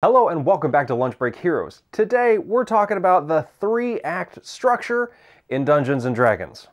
Hello and welcome back to Lunch Break Heroes. Today we're talking about the three act structure in Dungeons and Dragons.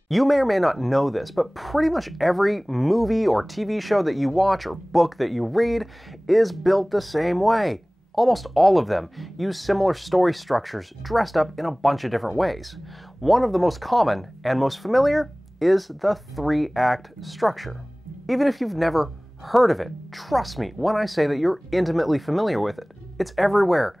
You may or may not know this, but pretty much every movie or TV show that you watch or book that you read is built the same way. Almost all of them use similar story structures dressed up in a bunch of different ways. One of the most common and most familiar is the three act structure. Even if you've never heard of it, trust me when I say that you're intimately familiar with it. It's everywhere,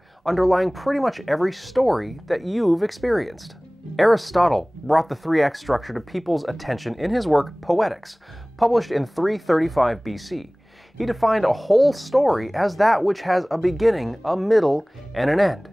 underlying pretty much every story that you've experienced. Aristotle brought the three act structure to people's attention in his work Poetics, published in 335 BC. He defined a whole story as that which has a beginning, a middle, and an end.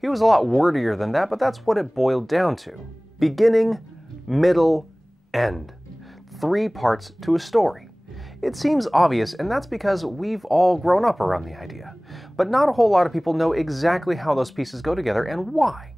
He was a lot wordier than that, but that's what it boiled down to. Beginning, middle, end. Three parts to a story. It seems obvious, and that's because we've all grown up around the idea. But not a whole lot of people know exactly how those pieces go together and why.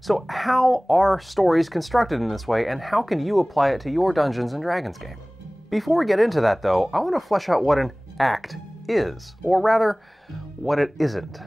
So, how are stories constructed in this way, and how can you apply it to your Dungeons and Dragons game? Before we get into that, though, I want to flesh out what an act is, or rather, what it isn't.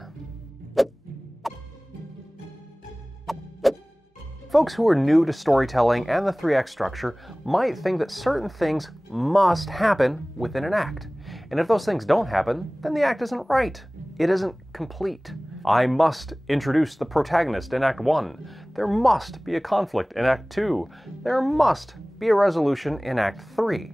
Folks who are new to storytelling and the 3 act structure might think that certain things must happen within an act. And if those things don't happen, then the act isn't right. It isn't complete. I must introduce the protagonist in Act 1. There must be a conflict in Act 2. There must be a resolution in Act 3.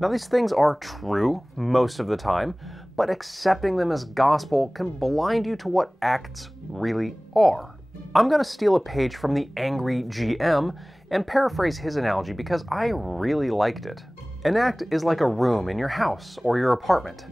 Now, these things are true most of the time, but accepting them as gospel can blind you to what acts really are. I'm going to steal a page from the Angry GM and paraphrase his analogy because I really liked it. An act is like a room in your house or your apartment.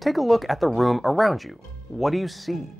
Take a look at the room around you. What do you see?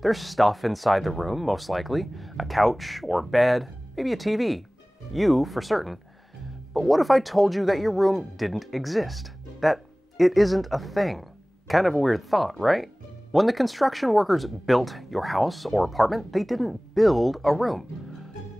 There's stuff inside the room, most likely a couch or bed, maybe a TV. You, for certain. But what if I told you that your room didn't exist? That it isn't a thing? Kind of a weird thought, right? When the construction workers built your house or apartment, they didn't build a room.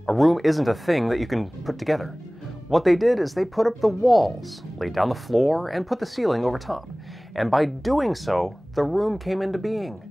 A room isn't a thing that you can put together. What they did is they put up the walls, laid down the floor, and put the ceiling over top. And by doing so, the room came into being.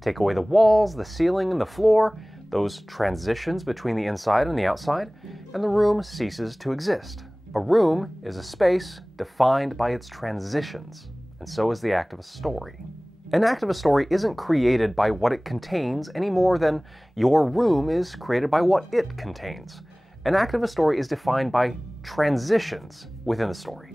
Take away the walls, the ceiling, and the floor, those transitions between the inside and the outside, and the room ceases to exist. A room is a space defined by its transitions, and so is the act of a story. An act of a story isn't created by what it contains any more than your room is created by what it contains. An act of a story is defined by transitions within the story.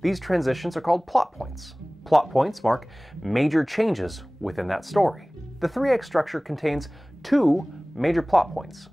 These transitions are called plot points. Plot points mark major changes within that story. The three act structure contains two major plot points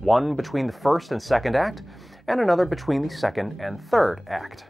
one between the first and second act, and another between the second and third act.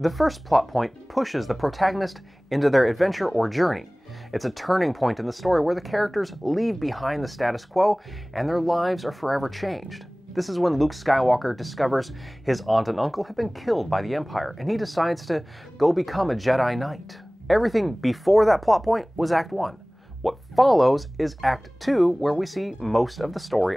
The first plot point pushes the protagonist into their adventure or journey. It's a turning point in the story where the characters leave behind the status quo and their lives are forever changed. This is when Luke Skywalker discovers his aunt and uncle have been killed by the Empire, and he decides to go become a Jedi Knight. Everything before that plot point was Act 1. What follows is Act 2, where we see most of the story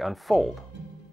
unfold.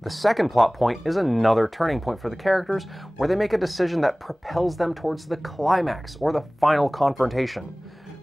The second plot point is another turning point for the characters, where they make a decision that propels them towards the climax or the final confrontation.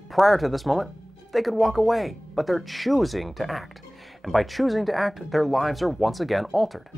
Prior to this moment, they could walk away, but they're choosing to act. And by choosing to act, their lives are once again altered.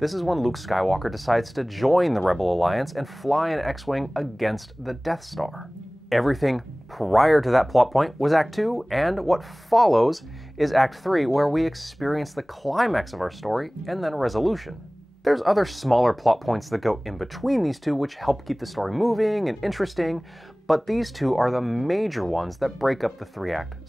This is when Luke Skywalker decides to join the Rebel Alliance and fly an X Wing against the Death Star. Everything prior to that plot point was Act 2, and what follows is Act 3, where we experience the climax of our story and then a resolution. There's other smaller plot points that go in between these two which help keep the story moving and interesting, but these two are the major ones that break up the three act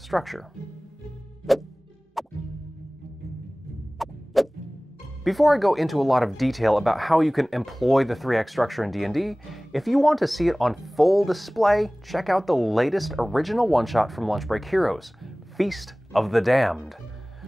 structure. Before I go into a lot of detail about how you can employ the 3 act structure in D&D, if you want to see it on full display, check out the latest original one-shot from Lunch Break Heroes, Feast of the Damned.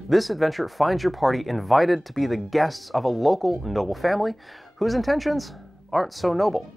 This adventure finds your party invited to be the guests of a local noble family whose intentions aren't so noble.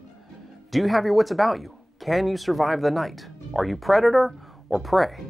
Do you have your wits about you? Can you survive the night? Are you predator or prey?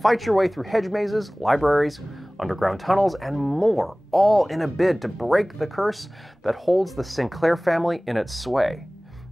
Fight your way through hedge mazes, libraries, underground tunnels, and more, all in a bid to break the curse that holds the Sinclair family in its sway.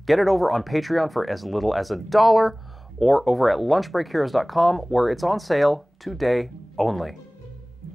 Get it over on Patreon for as little as a dollar or over at lunchbreakheroes.com where it's on sale today only.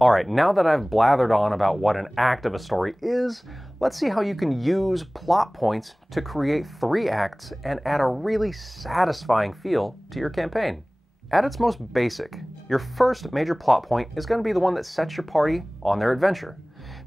All right, now that I've blathered on about what an act of a story is, let's see how you can use plot points to create three acts and add a really satisfying feel to your campaign. At its most basic, your first major plot point is going to be the one that sets your party on their adventure.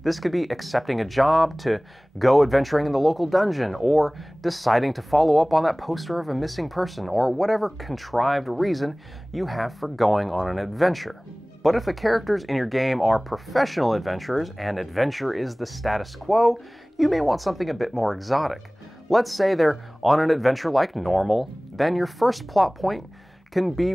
This could be accepting a job to go adventuring in the local dungeon, or deciding to follow up on that poster of a missing person, or whatever contrived reason you have for going on an adventure. But if the characters in your game are professional adventurers and adventure is the status quo, you may want something a bit more exotic. Let's say they're on an adventure like normal, then your first plot point can be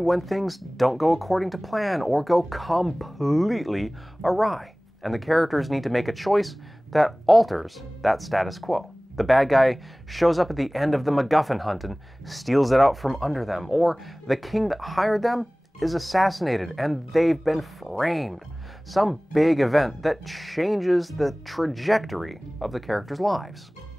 when things don't go according to plan or go completely awry, and the characters need to make a choice that alters that status quo. The bad guy shows up at the end of the MacGuffin hunt and steals it out from under them, or the king that hired them is assassinated and they've been framed. Some big event that changes the trajectory of the characters' lives.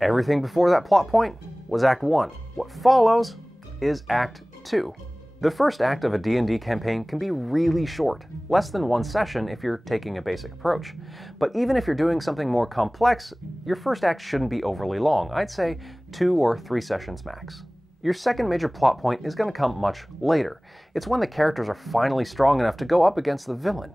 Everything before that plot point was Act 1. What follows is Act 2. The first act of a D&D campaign can be really short, less than one session if you're taking a basic approach. But even if you're doing something more complex, your first act shouldn't be overly long. I'd say two or three sessions max. Your second major plot point is going to come much later. It's when the characters are finally strong enough to go up against the villain.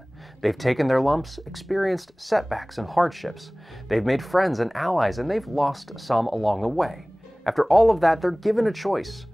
They've taken their lumps, experienced setbacks and hardships. They've made friends and allies, and they've lost some along the way. After all of that, they're given a choice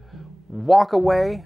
walk away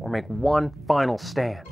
or make one final stand.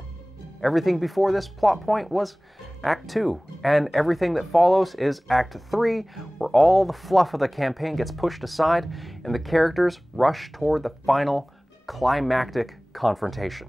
Everything before this plot point was Act 2, and everything that follows is Act 3, where all the fluff of the campaign gets pushed aside and the characters rush toward the final climactic confrontation.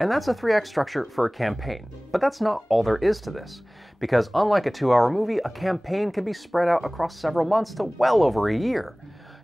And that's a 3 act structure for a campaign. But that's not all there is to this, because unlike a 2 hour movie, a campaign can be spread out across several months to well over a year.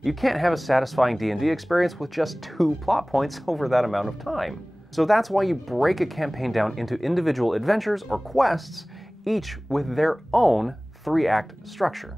You can't have a satisfying D&D experience with just two plot points over that amount of time. So that's why you break a campaign down into individual adventures or quests, each with their own three act structure.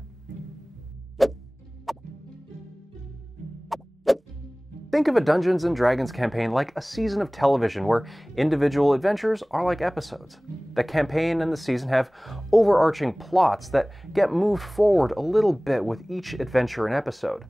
Think of a Dungeons & Dragons campaign like a season of television where individual adventures are like episodes. The campaign and the season have overarching plots that get moved forward a little bit with each adventure and episode.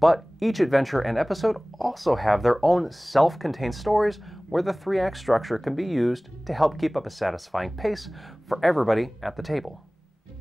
But each adventure and episode also have their own self-contained stories where the three-act structure can be used to help keep up a satisfying pace for everybody at the table.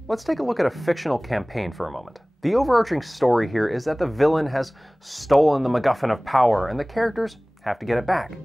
Let's take a look at a fictional campaign for a moment. The overarching story here is that the villain has stolen the MacGuffin of power and the characters have to get it back.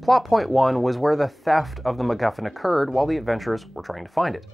Plot point 1 was where the theft of the MacGuffin occurred while the adventurers were trying to find it.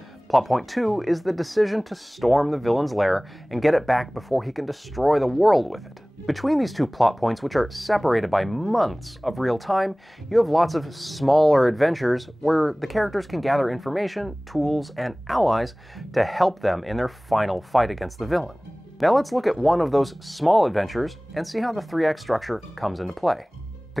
Plot point 2 is the decision to storm the villain's lair and get it back before he can destroy the world with it. Between these two plot points, which are separated by months of real time, you have lots of smaller adventures where the characters can gather information, tools, and allies to help them in their final fight against the villain. Now let's look at one of those small adventures and see how the 3-act structure comes into play. The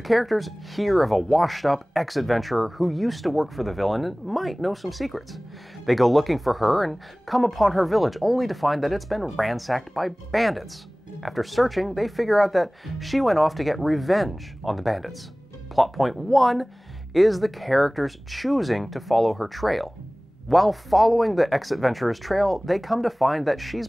characters hear of a washed up ex adventurer who used to work for the villain and might know some secrets. They go looking for her and come upon her village only to find that it's been ransacked by bandits. After searching, they figure out that she went off to get revenge on the bandits. Plot point one is the characters choosing to follow her trail. While following the ex-adventurer's trail, they come to find that she's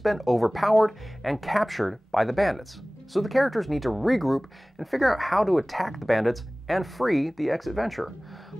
been overpowered and captured by the bandits. So the characters need to regroup and figure out how to attack the bandits and free the ex-adventurer.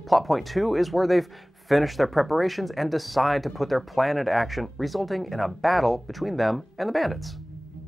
Plot point 2 is where they've finished their preparations and decide to put their plan into action, resulting in a battle between them and the bandits.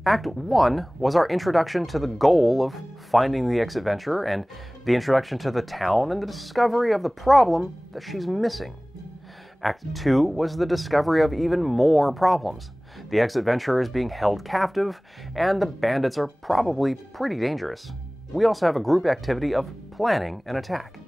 Act 1 was our introduction to the goal of finding the ex-adventurer and the introduction to the town and the discovery of the problem that she's missing. Act 2 was the discovery of even more problems. The ex-adventurer is being held captive, and the bandits are probably pretty dangerous. We also have a group activity of planning an attack.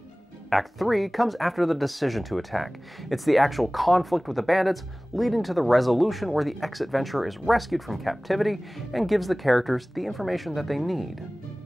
Act 3 comes after the decision to attack. It's the actual conflict with the bandits, leading to the resolution where the ex-adventurer is rescued from captivity and gives the characters the information that they need.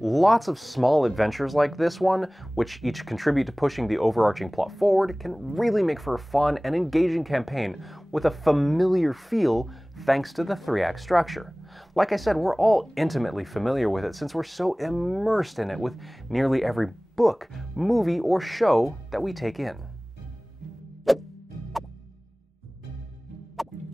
Lots of small adventures like this one, which each contribute to pushing the overarching plot forward, can really make for a fun and engaging campaign with a familiar feel thanks to the three-act structure. Like I said, we're all intimately familiar with it since we're so immersed in it with nearly every book, movie, or show that we take in.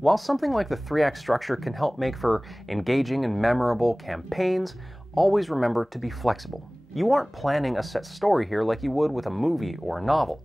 While something like the three act structure can help make for engaging and memorable campaigns, always remember to be flexible. You aren't planning a set story here like you would with a movie or a novel.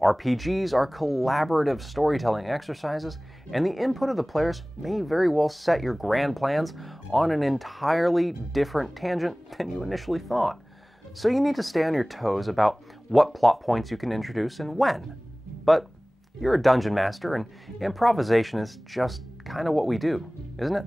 RPGs are collaborative storytelling exercises, and the input of the players may very well set your grand plans on an entirely different tangent than you initially thought. So you need to stay on your toes about what plot points you can introduce and when. But you're a dungeon master, and improvisation is just kind of what we do, isn't it?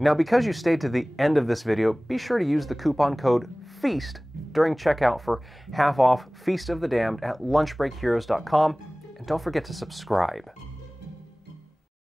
Now, because you stayed to the end of this video, be sure to use the coupon code FEAST during checkout for half off Feast of the Damned at lunchbreakheroes.com, and don't forget to subscribe.